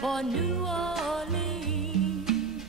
for New Orleans,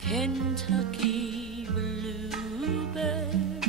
Kentucky bluebird,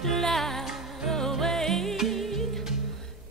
fly away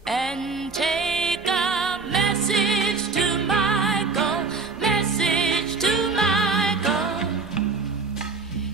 and take a message to Michael, message to Michael.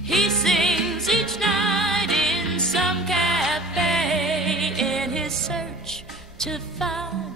He sings each night in some cafe in his search to find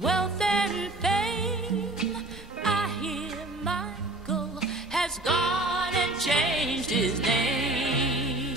wealth and fame. I hear Michael has gone and changed his name.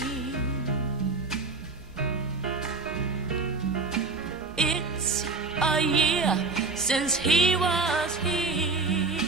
It's a year since he was here.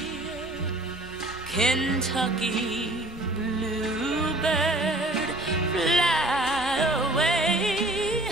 Kentucky bluebird, fly away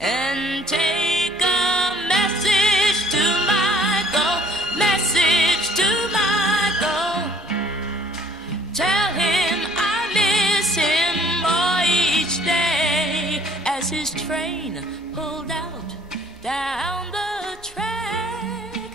and take as train pulled out down the track.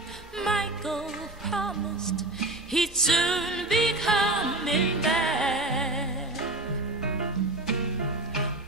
Michael promised he'd soon be coming back.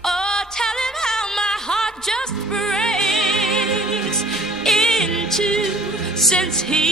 Oh, tell him how my heart just breaks into since he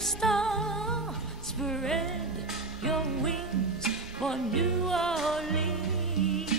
star. Spread your wings for New Orleans,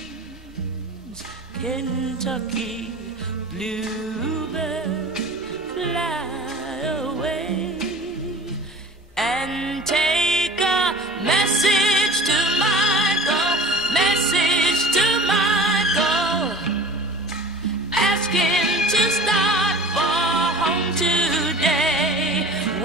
Kentucky bluebird,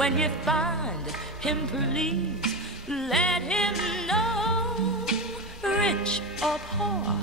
When you find him, please let him know, rich or poor,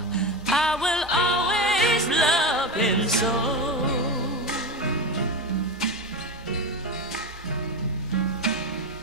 I will always love him so.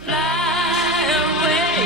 Fly away,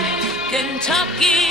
Kentucky